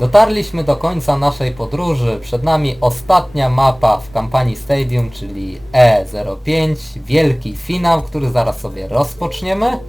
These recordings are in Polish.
Dotarliśmy do końca naszej podróży. Przed nami ostatnia mapa w kampanii Stadium, czyli E05. Wielki finał, który zaraz sobie rozpoczniemy.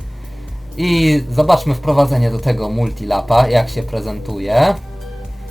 I zobaczmy wprowadzenie do tego multilapa, jak się prezentuje.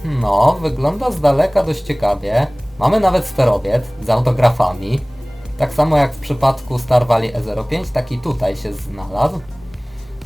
No, wygląda z daleka dość ciekawie. Mamy nawet sterowiec z autografami. Tak samo jak w przypadku Star Valley E05, taki tutaj się znalazł.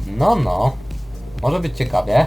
No, no. Może być ciekawie.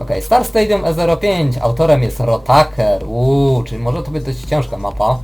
Okej, Star Stadium E05, autorem jest Rotaker. Uuu, czyli może to być dość ciężka mapa.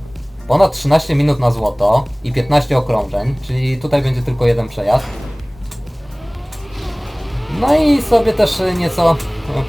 Ponad 13 minut na złoto i 15 okrążeń, czyli tutaj będzie tylko jeden przejazd. No i sobie też nieco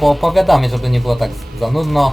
poopowiadamy, żeby nie było tak za nudno.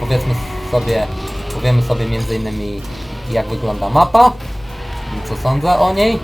Powiedzmy sobie, powiemy sobie między innymi jak wygląda mapa, co sądzę o niej.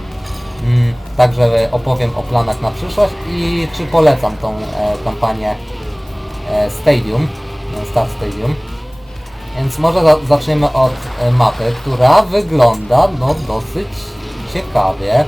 Mm, Także opowiem o planach na przyszłość i czy polecam tą e, kampanię e, Stadium, e, Star Stadium. Więc może za zaczniemy od mapy, która wygląda no dosyć ciekawie.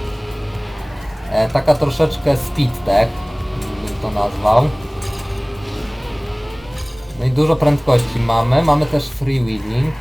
Taka troszeczkę speed tech, bym to nazwał. No i dużo prędkości mamy. Mamy też freewheeling.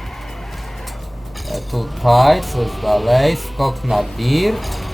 Tutaj, co jest dalej? Skok na dirt.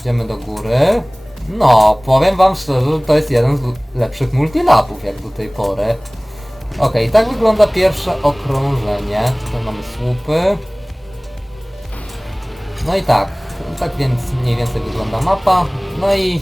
Idziemy do góry. No, powiem wam szczerze, że to jest jeden z lepszych multilapów jak do tej pory. Okej, tak wygląda pierwsze okrążenie. Tutaj mamy słupy. No i tak, tak więc mniej więcej wygląda mapa. No i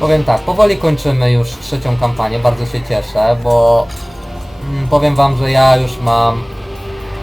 powiem tak, powoli kończymy już trzecią kampanię, bardzo się cieszę, bo mm, powiem wam, że ja już mam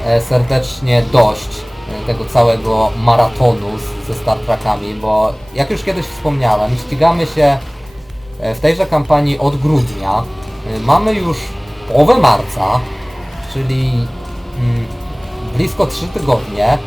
e, serdecznie dość tego całego maratonu z, ze Star Trekami, bo jak już kiedyś wspomniałem, ścigamy się e, w tejże kampanii od grudnia. E, Mamy już połowę marca, czyli mm, blisko 3 tygodnie,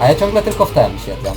a ja ciągle tylko w tem siedzę.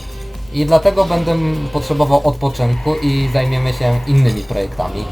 I dlatego będę potrzebował odpoczynku i zajmiemy się innymi projektami.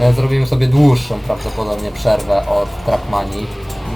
E, Zrobimy sobie dłuższą prawdopodobnie przerwę od Trackmanii,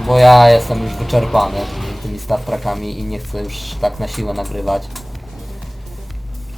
bo ja jestem już wyczerpany tymi Star Trekami i nie chcę już tak na siłę nagrywać.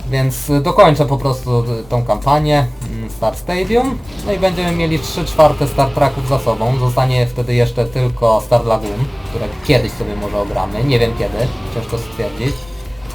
Więc y, dokończę po prostu y, tą kampanię mm, Star Stadium. No i będziemy mieli 3 czwarte Star za sobą. Zostanie wtedy jeszcze tylko Star Lagoon, które kiedyś sobie może ogramy. Nie wiem kiedy, ciężko stwierdzić.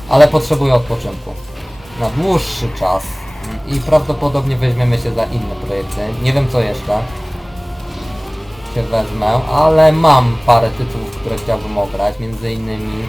Ale potrzebuję odpoczynku. Na dłuższy czas. Mm, I prawdopodobnie weźmiemy się za inne projekty. Nie wiem co jeszcze się wezmę, ale mam parę tytułów, które chciałbym ograć. Między innymi...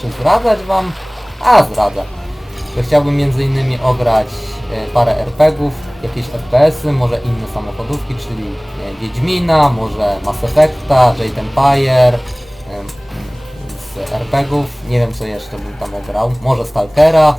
Czy zdradzać wam? A, zdradzę że chciałbym między innymi ograć e, parę RPGów, jakieś FPS-y, może inne samochodówki, czyli wiem, Wiedźmina, może Mass Effecta, Jade Empire, em, z RPGów, nie wiem co jeszcze bym tam ograł, może Stalkera,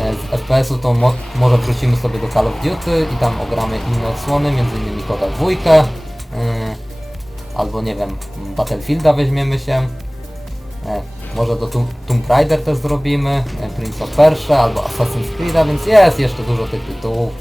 E, z FPS-u to mo może wrócimy sobie do Call of Duty i tam ogramy inne odsłony, innymi Kota dwójkę, albo nie wiem, Battlefielda weźmiemy się, E, może do Tomb, Raider też zrobimy, e, Prince of Persia albo Assassin's Creed, więc jest jeszcze dużo tych tytułów.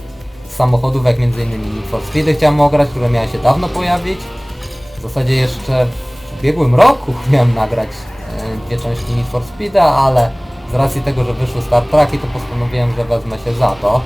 Z samochodówek między innymi Need for Speedy chciałem ograć, które miały się dawno pojawić. W zasadzie jeszcze w ubiegłym roku miałem nagrać e, dwie części Need for Speeda, ale z racji tego, że wyszły Star Treki, to postanowiłem, że wezmę się za to.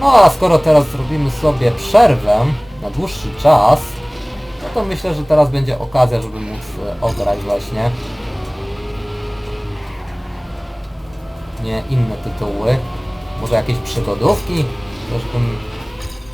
No a skoro teraz zrobimy sobie przerwę na dłuższy czas, no to myślę, że teraz będzie okazja, żeby móc e, ograć właśnie nie inne tytuły. Może jakieś przygodówki? Też bym,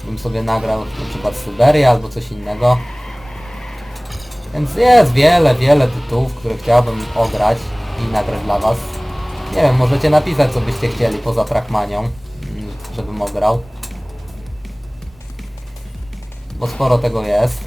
bym sobie nagrał na przykład Syberia albo coś innego. Więc jest wiele, wiele tytułów, które chciałbym ograć i nagrać dla Was. Nie wiem, możecie napisać co byście chcieli poza Trackmanią, mm, żebym ograł. Bo sporo tego jest.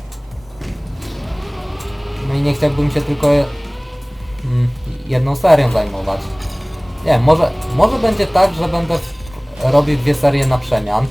No i nie chciałbym się tylko mm, jedną serią zajmować. Nie może, może będzie tak, że będę robił dwie serie na przemian.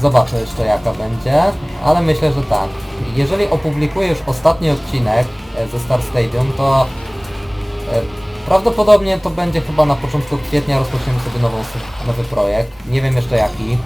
Zobaczę jeszcze jaka będzie, ale myślę, że tak. Jeżeli opublikuję już ostatni odcinek e, ze Star Stadium, to e, prawdopodobnie to będzie chyba na początku kwietnia rozpoczniemy sobie nową, nowy projekt. Nie wiem jeszcze jaki.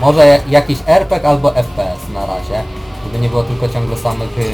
Może jakiś RPG albo FPS na razie, żeby nie było tylko ciągle samych yy,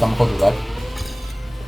samochodówek.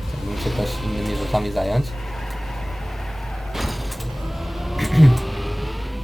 Chciałbym się też innymi rzeczami zająć.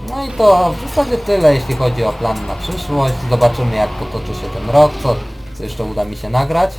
No i to w zasadzie tyle, jeśli chodzi o plan na przyszłość. Zobaczymy jak potoczy się ten rok, co, co jeszcze uda mi się nagrać.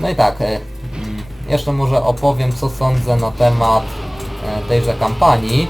No i tak, y, mm, jeszcze może opowiem co sądzę na temat y, tejże kampanii.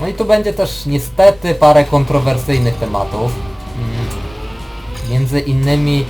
No i tu będzie też niestety parę kontrowersyjnych tematów. Mm, Między innymi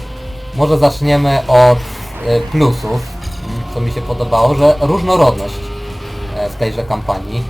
może zaczniemy od e, plusów, mm, co mi się podobało, że różnorodność e, w tejże kampanii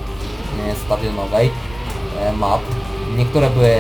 e, stadionowej map. Niektóre były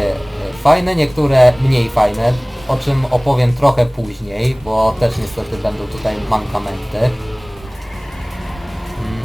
fajne, niektóre mniej fajne, o czym opowiem trochę później, bo też niestety będą tutaj mankamenty.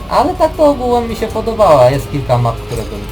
Ale tak to ogółem mi się podobało. Jest kilka map, które bym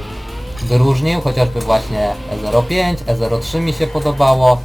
wyróżnił, chociażby właśnie E05, E03 mi się podobało.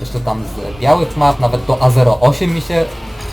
Jeszcze tam z białych map, nawet to A08 mi się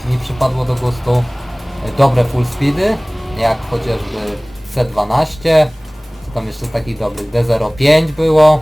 mi przypadło do gustu. Dobre full speedy, jak chociażby C12. Co tam jeszcze takich dobrych? D05 było.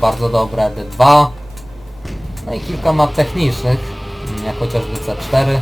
Bardzo dobre D2. No i kilka map technicznych, jak chociażby C4.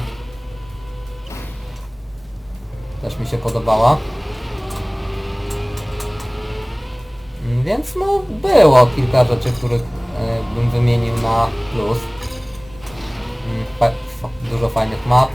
Też mi się podobała. Mm, Więc no było kilka rzeczy, których e, bym wymienił na plus. Mm, dużo fajnych map.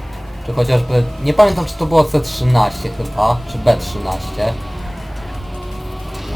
Czy chociażby, nie pamiętam czy to było C13 chyba, czy B13.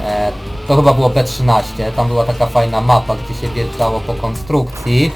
E, to chyba było B13, tam była taka fajna mapa, gdzie się wjeżdżało po konstrukcji.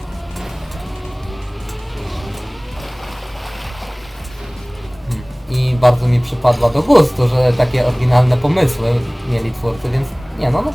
Bardzo mi przypadła do gustu, że takie oryginalne pomysły mieli twórcy, więc nie no, no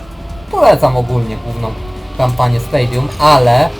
polecam ogólnie główną kampanię Stadium, ale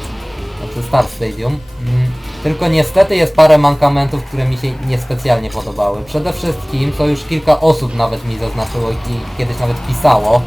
znaczy Star Stadium. Mm, tylko niestety jest parę mankamentów, które mi się niespecjalnie podobały. Przede wszystkim, co już kilka osób nawet mi zaznaczyło i kiedyś nawet pisało,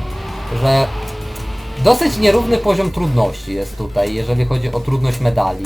że dosyć nierówny poziom trudności jest tutaj, jeżeli chodzi o trudność medali.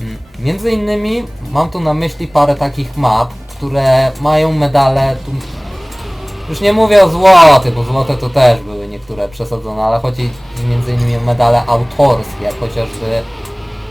Mm, Między innymi mam tu na myśli parę takich map, które mają medale, tu już nie mówię o złotych, bo złote to też były niektóre przesadzone, ale chodzi między innymi o medale autorskie, jak chociażby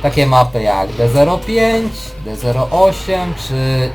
takie mapy jak D05, D08 czy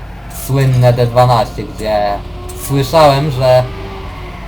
słynne D12, gdzie słyszałem, że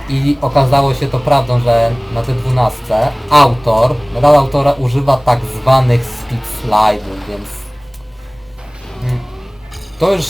i okazało się to prawdą, że na tej 12 autor, medal autora używa tak zwanych speed slide'ów, więc mm, to już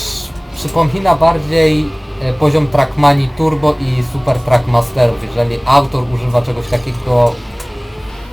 przypomina bardziej e, poziom Trackmanii Turbo i Super Trackmasterów, jeżeli autor używa czegoś takiego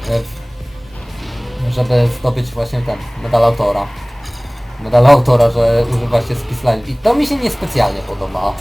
e, żeby zdobyć właśnie ten medal autora. Medal autora, że używa się Speedslide. I to mi się niespecjalnie podoba.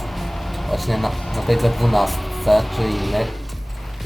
Właśnie na, na tej D12 czy innych.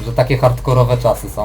Że takie hardkorowe czasy są.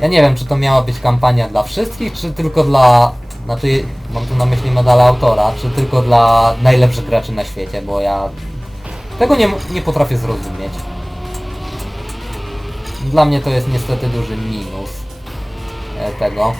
Ja nie wiem, czy to miała być kampania dla wszystkich, czy tylko dla... Znaczy, mam tu na myśli medal autora, czy tylko dla najlepszych graczy na świecie, bo ja tego nie, nie potrafię zrozumieć. Dla mnie to jest niestety duży minus e, tego.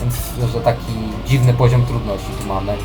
Więc, że taki dziwny poziom trudności tu mamy.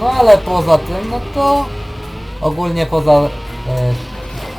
No ale poza tym, no to ogólnie poza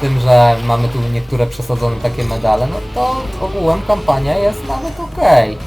tym, że mamy tu niektóre przesadzone takie medale, no to ogółem kampania jest nawet okej.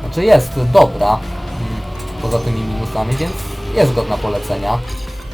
Znaczy jest dobra, mm, poza tymi minusami, więc jest godna polecenia.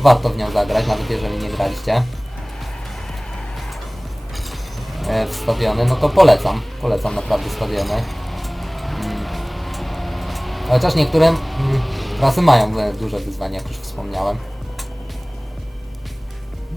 Warto w nią zagrać, nawet jeżeli nie graliście e, wstawiony, no to polecam. Polecam naprawdę wstawiony. Mm. Chociaż niektóre mm, rasy mają e, duże wyzwania, jak już wspomniałem.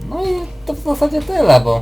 No i to w zasadzie tyle, bo...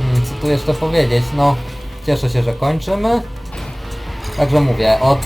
Mm, Co tu jeszcze powiedzieć? No, cieszę się, że kończymy. Także mówię, od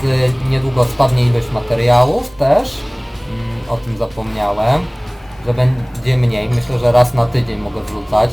niedługo spadnie ilość materiałów też. Mm, o tym zapomniałem. Że będzie mniej. Myślę, że raz na tydzień mogę wrzucać.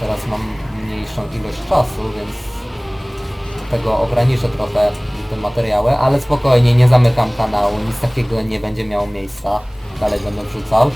Teraz mam mniejszą ilość czasu, więc tego ograniczę trochę te materiały, ale spokojnie, nie zamykam kanału, nic takiego nie będzie miało miejsca. Dalej będę wrzucał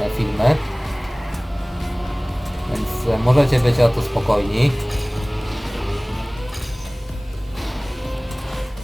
e, filmy. Więc e, możecie być o to spokojni.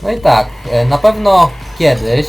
No i tak, e, na pewno kiedyś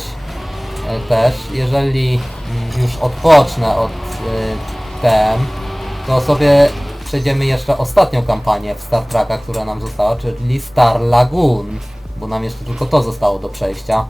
też, jeżeli mm, już odpocznę od TM, to sobie przejdziemy jeszcze ostatnią kampanię w Star Treka, która nam została, czyli Star Lagoon, bo nam jeszcze tylko to zostało do przejścia.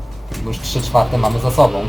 Już 3 czwarte mamy za sobą.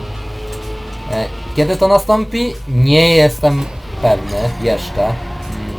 E, Kiedy to nastąpi? Nie jestem pewny jeszcze, mm,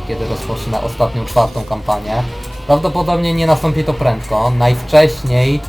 kiedy rozpocznę ostatnią czwartą kampanię. Prawdopodobnie nie nastąpi to prędko. Najwcześniej,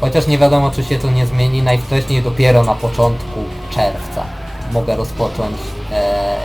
chociaż nie wiadomo czy się to nie zmieni, najwcześniej dopiero na początku czerwca mogę rozpocząć e,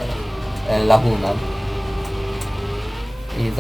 e, lagunę. I e,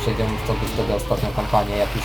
przejdziemy w wtedy ostatnią kampanię, jak już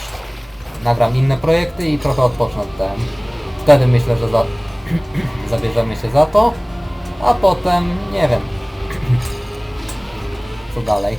nagram inne projekty i trochę odpocznę od tem. Wtedy myślę, że za, zabierzemy się za to, a potem nie wiem. Co dalej?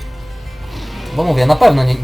Bo mówię, na pewno nie,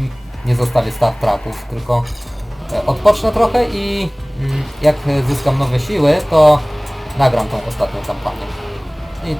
nie zostawię Star Tracków, tylko e, odpocznę trochę i mm, jak zyskam nowe siły, to nagram tą ostatnią kampanię. I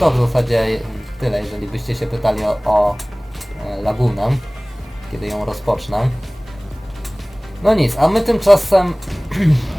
to w zasadzie tyle, jeżeli byście się pytali o, o e, Lagunę, kiedy ją rozpocznę. No nic, a my tymczasem,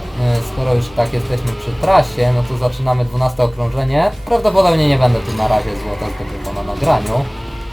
skoro już tak jesteśmy przy trasie, no to zaczynamy 12 okrążenie. Prawdopodobnie nie będę tu na razie złota zdobywał na nagraniu.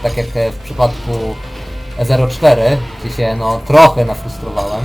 Tak jak e, w przypadku 04, gdzie się no trochę nafrustrowałem,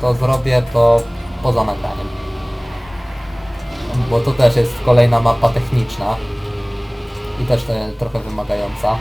to zrobię to poza nagraniem. Bo to też jest kolejna mapa techniczna i też e, trochę wymagająca.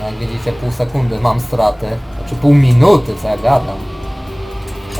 No, Jak widzicie pół sekundy mam straty, znaczy pół minuty co ja gadam.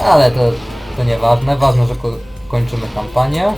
Ale to, to nieważne, ważne, że ko kończymy kampanię.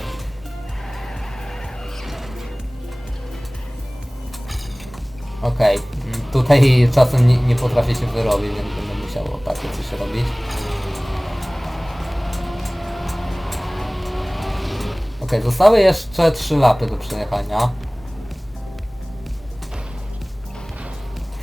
Okej, mm, tutaj czasem nie, nie potrafię się wyrobić, więc będę musiał takie coś robić. Okej, zostały jeszcze trzy lapy do przejechania.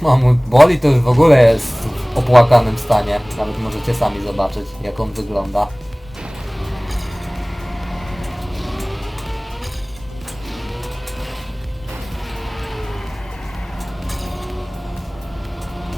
No mój boli to już w ogóle jest w opłakanym stanie. Nawet możecie sami zobaczyć jak on wygląda.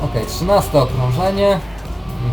Okej, 13 okrążenie.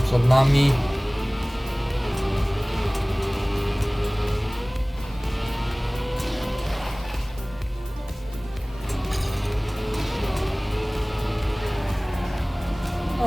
Przed nami.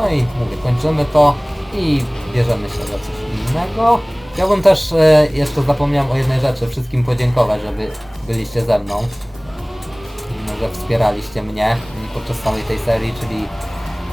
No i mówię, kończymy to i bierzemy się za coś innego. Chciałbym też, e, jeszcze zapomniałem o jednej rzeczy, wszystkim podziękować, żeby byliście ze mną. Że wspieraliście mnie podczas całej tej serii, czyli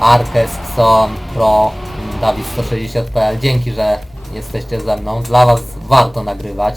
Arkes, Xon, Pro, mm, Dawid160.pl. Dzięki, że jesteście ze mną. Dla Was warto nagrywać.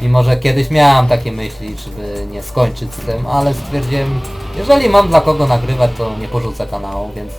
Mimo, że kiedyś miałem takie myśli, żeby nie skończyć z tym, ale stwierdziłem, jeżeli mam dla kogo nagrywać, to nie porzucę kanału, więc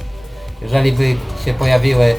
jeżeli by się pojawiły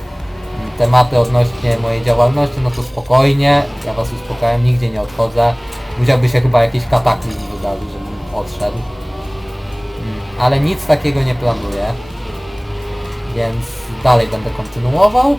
tematy odnośnie mojej działalności, no to spokojnie, ja Was uspokajam, nigdzie nie odchodzę. Musiałby się chyba jakiś kataklizm wydarzyć, żebym odszedł. Mm, Ale nic takiego nie planuję. Więc dalej będę kontynuował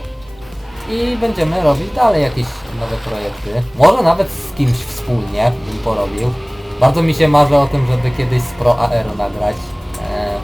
i będziemy robić dalej jakieś nowe projekty. Może nawet z kimś wspólnie bym porobił. Bardzo mi się marzy o tym, żeby kiedyś z Pro Aero nagrać e,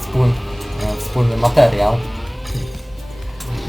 wspól, e, wspólny materiał.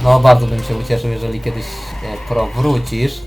No bardzo bym się ucieszył, jeżeli kiedyś e, Pro wrócisz.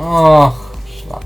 Och, szlak.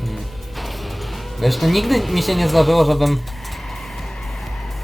Hmm. Wiesz, to nigdy mi się nie zdarzyło, żebym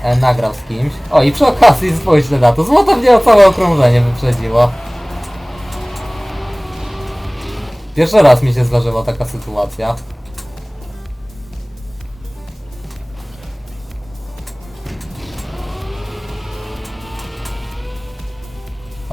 e, nagrał z kimś. O i przy okazji spójrzcie na to, złoto mnie o całe okrążenie wyprzedziło. Pierwszy raz mi się zdarzyła taka sytuacja.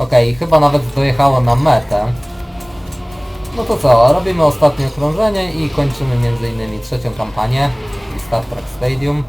Okej, chyba nawet dojechało na metę. No to co, robimy ostatnie okrążenie i kończymy innymi trzecią kampanię, Star Trek Stadium.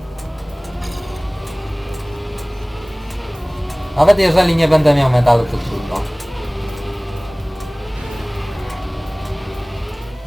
Nawet jeżeli nie będę miał medalu, to trudno.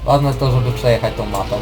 Ważne jest to, żeby przejechać tą mapę.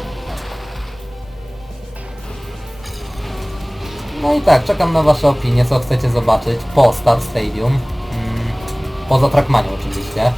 No i tak, czekam na Wasze opinie, co chcecie zobaczyć po Star Stadium. Poza Trackmanie oczywiście.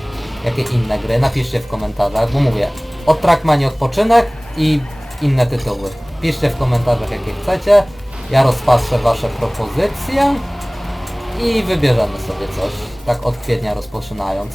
Jakie inne gry, napiszcie w komentarzach, bo mówię, od Trackmanie odpoczynek i inne tytuły. Piszcie w komentarzach jakie chcecie, ja rozpatrzę Wasze propozycje i wybierzemy sobie coś, tak od kwietnia rozpoczynając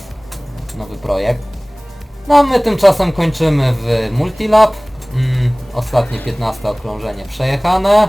nowy projekt. No a my tymczasem kończymy w Multilab. Mm, ostatnie 15 okrążenie przejechane.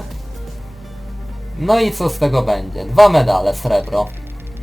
No i co z tego będzie? Dwa medale, srebro.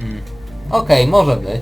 Mm. Okej, może być.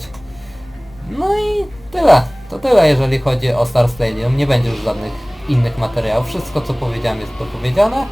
No i tyle. To tyle, jeżeli chodzi o Star Stadium. Nie będzie już żadnych innych materiałów. Wszystko, co powiedziałem, jest dopowiedziane.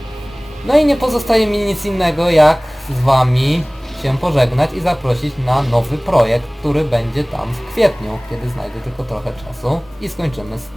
No i nie pozostaje mi nic innego, jak z Wami się pożegnać i zaprosić na nowy projekt, który będzie tam w kwietniu, kiedy znajdę tylko trochę czasu i skończymy z...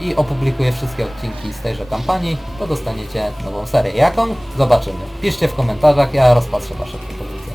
i opublikuję wszystkie odcinki z tejże kampanii, to dostaniecie nową serię. Jaką? Zobaczymy. Piszcie w komentarzach, ja rozpatrzę Wasze propozycje.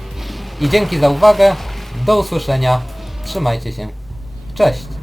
I dzięki za uwagę, do usłyszenia, trzymajcie się, cześć!